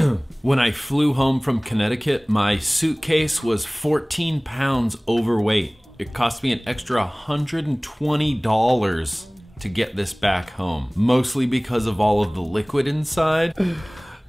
when I flew home from Connecticut, my suitcase was 14 pounds overweight. It cost me an extra $120 to get this back home, mostly because of all of the liquid inside.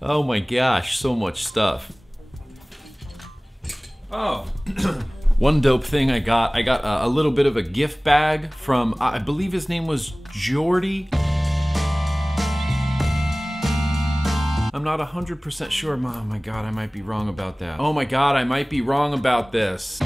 Oh my gosh, so much stuff. Oh. One dope thing I got, I got a, a, little bit of a gift bag from, I believe his name was Jordy. I'm not 100% sure. Oh my god, I might be wrong about that. Oh my god, I might be wrong about this.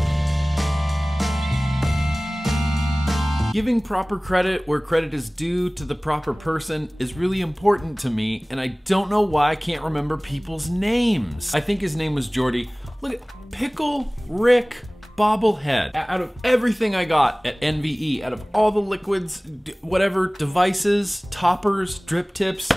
Giving proper credit where credit is due to the proper person is really important to me, and I don't know why I can't remember people's names. I think his name was Jordy. Look at Pickle Rick bobblehead. Out of everything I got at NVE, out of all the liquids, whatever, devices, toppers, drip tips,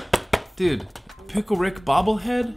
dude, Pickle Rick bobblehead?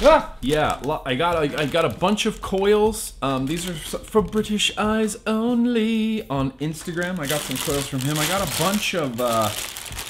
Ah! Yeah, I got a, I got a bunch of coils. Um, these are for British Eyes only on Instagram. I got some coils from him. I got a bunch of uh,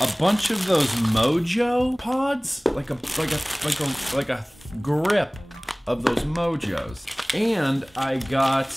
a bunch of those Mojo pods, like a like a like a like a grip of those Mojos. And I got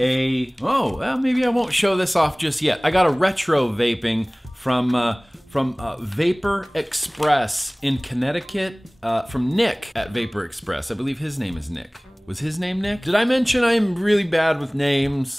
a, oh, well, maybe I won't show this off just yet. I got a retro vaping from, uh, from uh, Vapor Express in Connecticut, uh, from Nick at Vapor Express. I believe his name is Nick. Was his name Nick? Did I mention I'm really bad with names?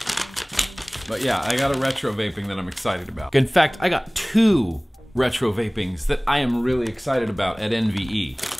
But yeah, I got a retro vaping that I'm excited about. In fact, I got two retro vapings that I am really excited about at NVE.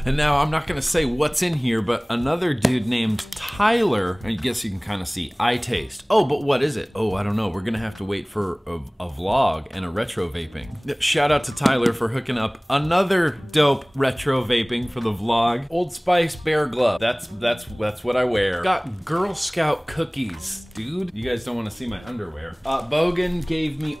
And now I'm not gonna say what's in here, but another dude named Tyler, I guess you can kind of see, I taste. Oh, but what is it? Oh, I don't know. We're gonna have to wait for a, a, vlog and a retro vaping. Shout out to Tyler for hooking up another dope retro vaping for the vlog. Old Spice Bear Glove. That's that's that's what I wear. Got Girl Scout cookies, dude. You guys don't want to see my underwear. Uh, Bogan gave me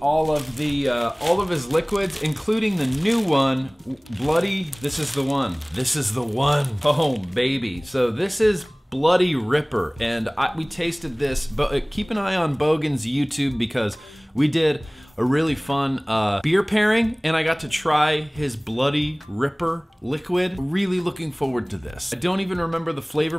all of the uh, all of his liquids, including the new one, Bloody. This is the one. This is the one. Oh, baby. So this is Bloody Ripper, and I, we tasted this, but uh, keep an eye on Bogan's YouTube because we did a really fun uh, beer pairing, and I got to try his Bloody Ripper liquid. Really looking forward to this. I don't even remember the flavor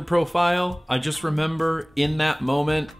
profile. I just remember in that moment,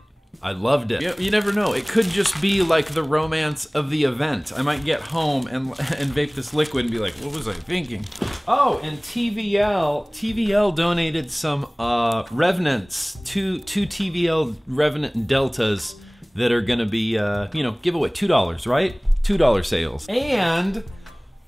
I loved it. You, you, never know. It could just be like the romance of the event. I might get home and and vape this liquid and be like, what was I thinking? Oh, and TVL TVL donated some uh, Revenants, two two TVL Revenant Deltas that are gonna be uh, you know giveaway two dollars, right? Two dollar sales. And,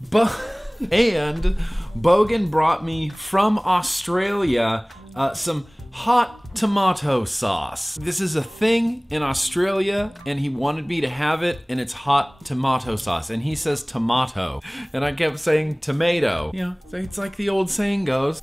but and Bogan brought me from Australia uh, some hot tomato sauce. This is a thing in Australia and he wanted me to have it and it's hot tomato sauce and he says tomato and I kept saying tomato. Yeah, it's like the old saying goes.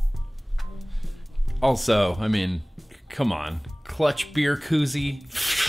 Also, I mean, come on, clutch beer koozie.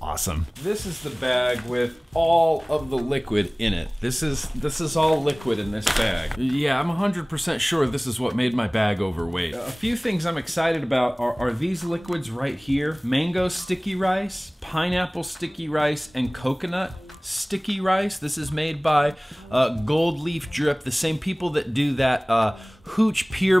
awesome. This is the bag with all of the liquid in it. This is this is all liquid in this bag. Yeah, I'm 100% sure this is what made my bag overweight. A few things I'm excited about are, are these liquids right here. Mango sticky rice, pineapple sticky rice, and coconut sticky rice. This is made by uh, Gold Leaf Drip, the same people that do that uh, Hooch Pure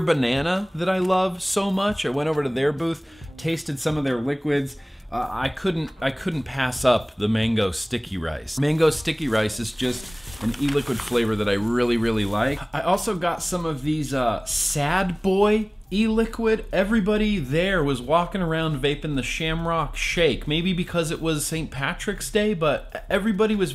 Banana that I love so much. I went over to their booth, tasted some of their liquids, I couldn't I couldn't pass up the mango sticky rice. Mango sticky rice is just an e-liquid flavor that I really really like. I also got some of these uh, Sad Boy e-liquid. Everybody there was walking around vaping the Shamrock Shake. Maybe because it was St. Patrick's Day, but everybody was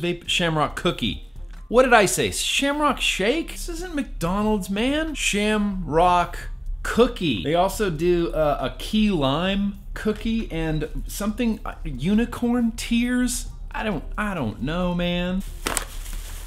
vaping Shamrock Cookie. What did I say? Shamrock Shake? This isn't McDonald's, man. Shamrock Cookie. They also do uh, a key lime cookie and something uh, unicorn tears. I don't I don't know, man.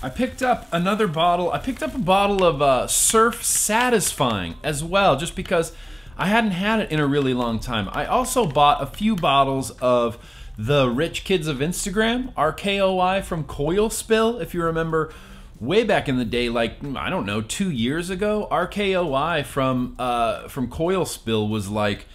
I picked up another bottle. I picked up a bottle of uh, Surf Satisfying as well, just because I hadn't had it in a really long time. I also bought a few bottles of the Rich Kids of Instagram, RKOI from Coil Spill. If you remember way back in the day, like I don't know, two years ago, RKOI from uh, from Coil Spill was like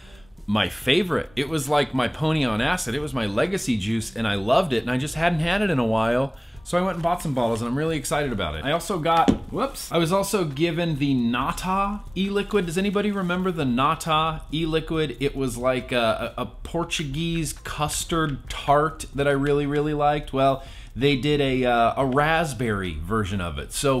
my favorite. It was like my pony on acid. It was my legacy juice, and I loved it. And I just hadn't had it in a while. So I went and bought some bottles, and I'm really excited about it. I also got, whoops, I was also given the Nata e-liquid. Does anybody remember the Nata e-liquid? It was like a, a Portuguese custard tart that I really, really liked. Well, they did a, uh, a raspberry version of it. So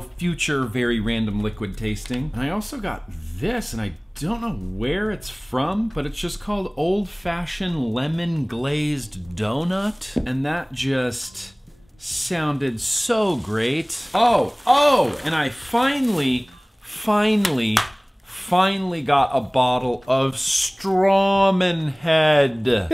future very random liquid tasting. And I also got this, and I don't know where it's from, but it's just called Old Fashioned Lemon Glazed Donut. And that just sounded so great. Oh, oh, and I finally, finally, finally got a bottle of Strawman Head.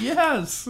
yes.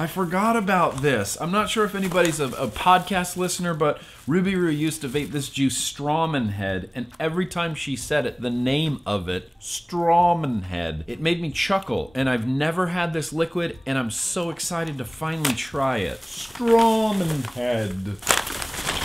I forgot about this. I'm not sure if anybody's a, a podcast listener, but Ruby Roo used to vape this juice, Strawman Head, and every time she said it, the name of it, Strawman Head, it made me chuckle. And I've never had this liquid, and I'm so excited to finally try it. Strawman Head.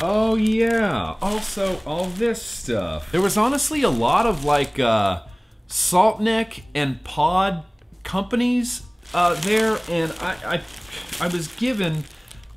Oh yeah. Also, all this stuff. There was honestly a lot of like uh, Salt Nic and Pod companies uh, there, and I, I I was given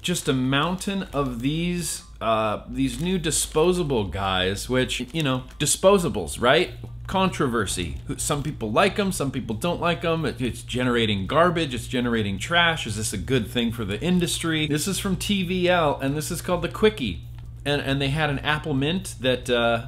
just a mountain of these uh, these new disposable guys, which you know, disposables, right? Controversy. Some people like them, some people don't like them. It's generating garbage, it's generating trash. Is this a good thing for the industry? This is from TVL, and this is called the Quickie, and and they had an apple mint that. Uh,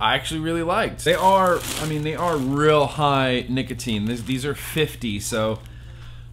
I actually really liked. They are, I mean, they are real high nicotine. These, these are 50, so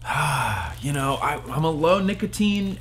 you know, I, am a low nicotine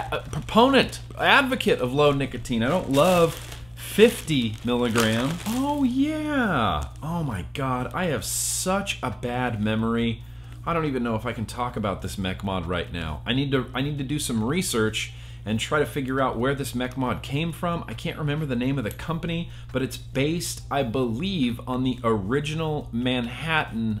proponent, advocate of low nicotine. I don't love 50 milligram. Oh, yeah. Oh, my God. I have such a bad memory. I don't even know if I can talk about this mech mod right now. I need to I need to do some research and try to figure out where this mech mod came from. I can't remember the name of the company, but it's based, I believe, on the original Manhattan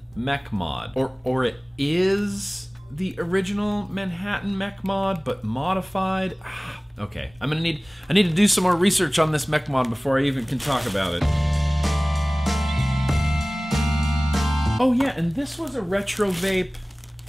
mech mod. Or or it is the original Manhattan mech mod, but modified. Ah, okay, I'm gonna need I need to do some more research on this mech mod before I even can talk about it. Oh yeah, and this was a retro vape.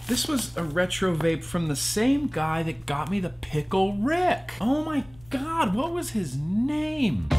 This was a retro vape from the same guy that got me the Pickle Rick. Oh my god, what was his name?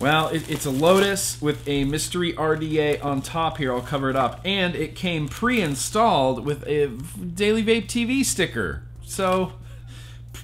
Well, it, it's a Lotus with a mystery RDA on top here. I'll cover it up. And it came pre-installed with a Daily Vape TV sticker. So,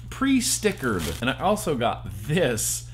pre-stickered. And I also got this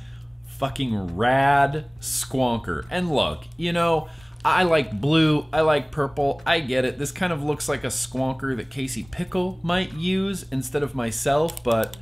fucking rad squonker. And look, you know, I like blue, I like purple, I get it. This kind of looks like a squonker that Casey Pickle might use instead of myself, but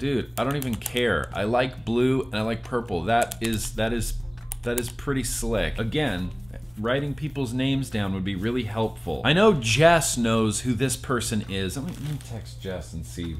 dude, I don't even care. I like blue and I like purple. That is that is that is pretty slick. Again, writing people's names down would be really helpful. I know Jess knows who this person is. Let me, let me text Jess and see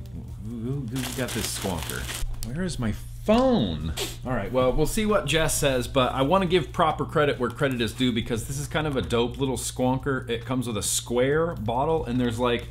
who, who got this squonker. Where is my phone? All right, well, we'll see what Jess says, but I want to give proper credit where credit is due because this is kind of a dope little squonker. It comes with a square bottle and there's like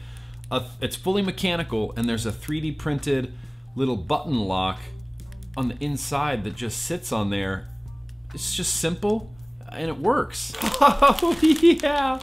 a, it's fully mechanical and there's a 3D printed little button lock on the inside that just sits on there. It's just simple and it works. Oh yeah,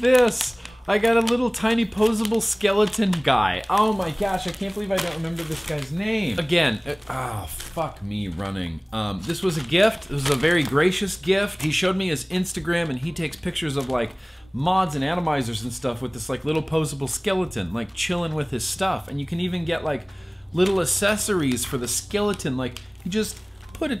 this. I got a little tiny posable skeleton guy. Oh my gosh, I can't believe I don't remember this guy's name. Again, it, oh, fuck me running. Um, this was a gift. This was a very gracious gift. He showed me his Instagram and he takes pictures of like mods and atomizers and stuff with this like little posable skeleton, like chilling with his stuff. And you can even get like little accessories for the skeleton. Like you just put a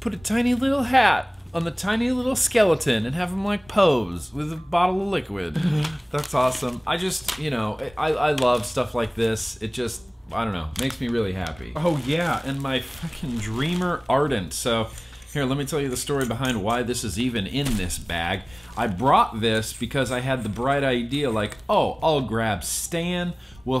put a tiny little hat on the tiny little skeleton and have him like pose with a bottle of liquid. That's awesome. I just you know I I love stuff like this. It just I don't know makes me really happy. Oh yeah, and my fucking Dreamer Ardent. So. Here, let me tell you the story behind why this is even in this bag. I brought this because I had the bright idea like, oh, I'll grab Stan, we'll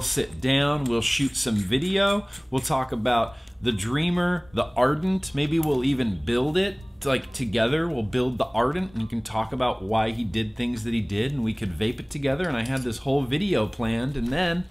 sit down, we'll shoot some video, we'll talk about the Dreamer, the Ardent, maybe we'll even build it like together. We'll build the ardent and you can talk about why he did things that he did and we could vape it together. And i had this whole video planned and then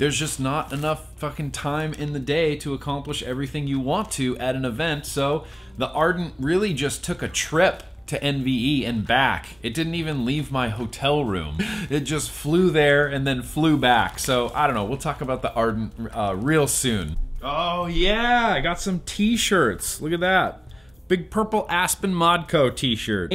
there's just not enough fucking time in the day to accomplish everything you want to at an event. So the Ardent really just took a trip to NVE and back. It didn't even leave my hotel room. It just flew there and then flew back. So I don't know. We'll talk about the Ardent uh, real soon. Oh yeah, I got some t-shirts. Look at that. Big purple Aspen Modco t-shirt.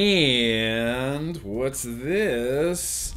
And what's this?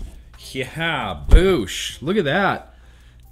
Yeah, boosh. Look at that.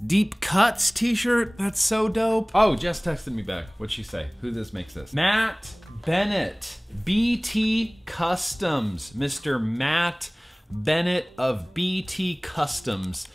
Deep Cuts t-shirt. That's so dope. Oh, Jess texted me back. What'd she say? Who this makes this? Matt Bennett. BT Customs. Mr. Matt Bennett of BT Customs.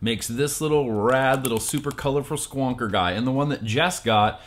Makes this little rad, little super colorful squonker guy. And the one that Jess got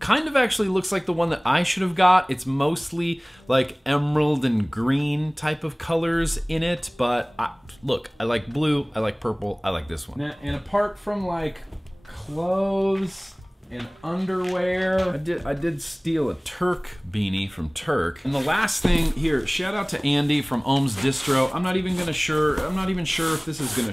kind of actually looks like the one that I should have got. It's mostly like emerald and green type of colors in it, but I, look, I like blue, I like purple, I like this one. And apart from like clothes and underwear, I did I did steal a Turk beanie from Turk. And the last thing here, shout out to Andy from Ohms Distro. I'm not even gonna sure I'm not even sure if this is gonna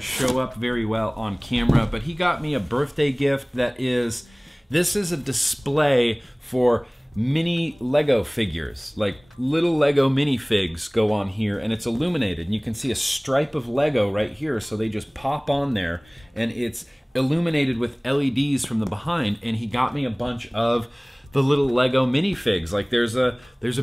show up very well on camera, but he got me a birthday gift that is this is a display for mini Lego figures. Like little Lego minifigs go on here and it's illuminated. And you can see a stripe of Lego right here. So they just pop on there and it's illuminated with LEDs from the behind. And he got me a bunch of the little Lego minifigs. Like there's a there's a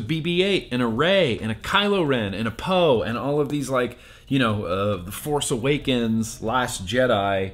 BB-8 and a Rey and a Kylo Ren and a Poe and all of these like you know uh, the Force Awakens, Last Jedi,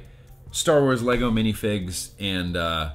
Star Wars Lego minifigs, and uh,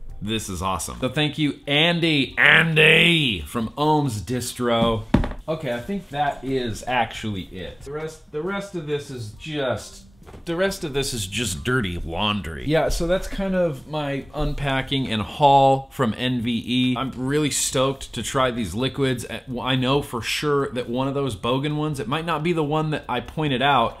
this is awesome. So thank you, Andy, Andy from Ohms Distro. Okay, I think that is actually it. The rest, the rest of this is just the rest of this is just dirty laundry. Yeah, so that's kind of my unpacking and haul from NVE. I'm really stoked to try these liquids. Uh, I know for sure that one of those Bogan ones, it might not be the one that I pointed out,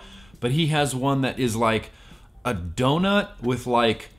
but he has one that is like a donut with like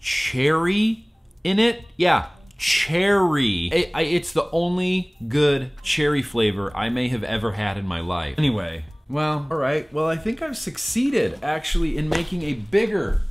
cherry in it. Yeah, cherry. It, I, it's the only good cherry flavor I may have ever had in my life. Anyway, well, all right. Well, I think I've succeeded actually in making a bigger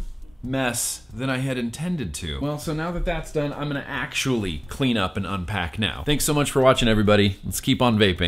mess than I had intended to. Well, so now that that's done, I'm gonna actually clean up and unpack now. Thanks so much for watching, everybody. Let's keep on vaping.